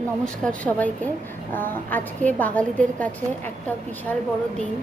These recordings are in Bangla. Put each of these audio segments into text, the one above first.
নমস্কার সবাইকে। আজকে বাঙালিদের কাছে একটা বিশাল বড় দিন।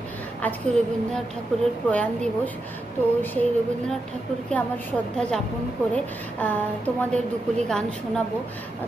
আজকে রবীন্দ্রনাথ ঠাকুরের প্রয়াণ দিবস। তো সেই রবীন্দ্রনাথ ঠাকুরকে আমার শ্রদ্ধা যাপন করে তোমাদের দুকুলি গান শোনাবো।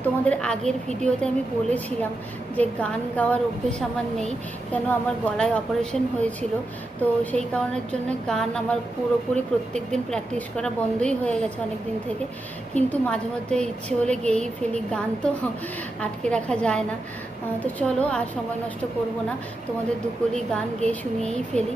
তোমাদের আগের ভিডিওতে আমি বলেছিলাম যে গান গাওয়ার অভ্যেস আমার নেই, কেন আমার গলায় অপারেশন হয়েছিল। তো সেই কারণের জন্য গান আমার পুরোপুরি প্রত্যেক দিন প্র্যাকটিস করা বন্ধই হয়ে গেছে অনেক দিন থেকে। কিন্তু মাঝে মধ্যে ইচ্ছে হলে গেয়েই ফেলি। গান তো আটকে রাখা যায় না। তো চলো আর সময় নষ্ট করব না। তোমাদের দুকলি গান গেয়ে শুনিয়েই ফেলি।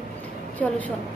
চলো শোনো।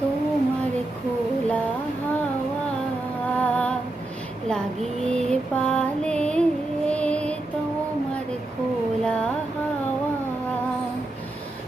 তোমার খোলা হাওয়া লাগিয়ে পালে তোমার খোলা হাওয়া।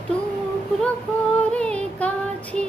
টুকরো করে কাছি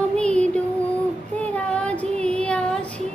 আমি ডুবতে রাজি আছি,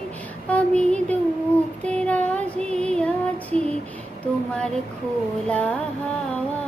আমি রাজি আছি তোমার খোলা হাওয়া।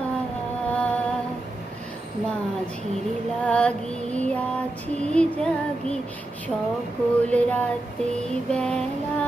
মাঝির লাগি আছি জাগি সকল রাত্রি বেলা।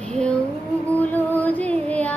ঢেউগুলো যে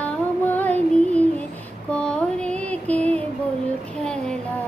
আমায় নিয়ে করে কেবল খেলা।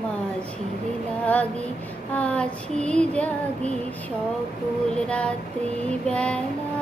মাঝির লাগি আছি জাগি সকল রাত্রি বেলা।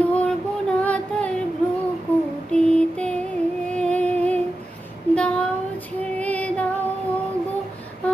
ধরবো না তার ভ্রুকুটিতে। দাও ছেড়ে দাও গো,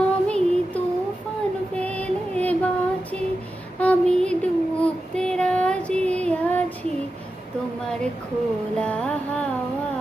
আমি তুফান পেলে বাঁচি। আমি ডুবতে রাজি আছি তোমার খোলা হাওয়া।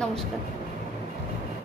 নমস্কার।